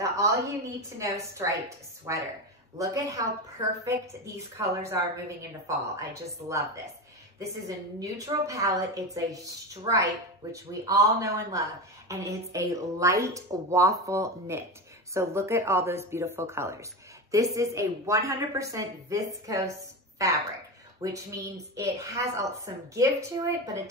the all you need to know striped sweater. Look at how perfect these colors are moving into fall. I just love this. This is a neutral palette. It's a stripe, which we all know and love, and it's a light waffle knit. So look at all those beautiful colors. This is a 100% viscose fabric, which means it has some give to it, but it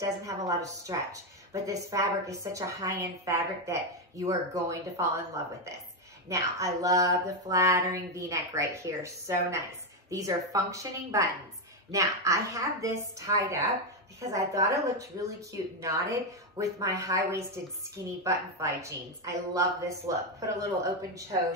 doesn't have a lot of stretch. But this fabric is such a high-end fabric that you are going to fall in love with this. Now, I love the flattering v-neck right here. So nice. These are functioning buttons. Now, I have this tied up because I thought it looked really cute knotted with my high-waisted skinny button fly jeans. I love this look. Put a little open toe,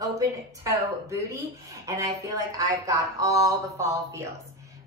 open toe booty, and I feel like I've got all the fall feels.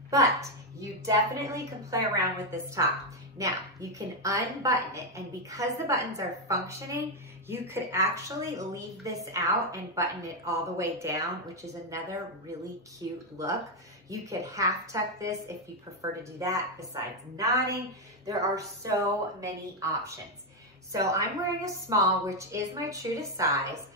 But you definitely can play around with this top. Now, you can unbutton it, and because the buttons are functioning, you could actually leave this out and button it all the way down, which is another really cute look. You could half tuck this if you prefer to do that besides knotting. There are so many options. So I'm wearing a small, which is my true to size.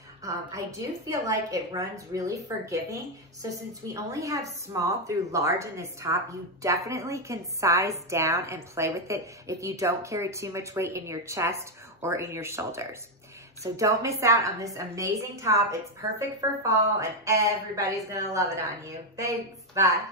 Um, I do feel like it runs really forgiving. So since we only have small through large in this top, you definitely can size down and play with it if you don't carry too much weight in your chest or in your shoulders. So don't miss out on this amazing top. It's perfect for fall and everybody's gonna love it on you. Thanks, bye.